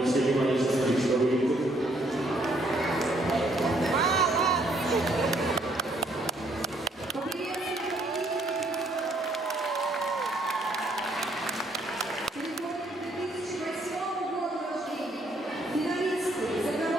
После внимания журналистов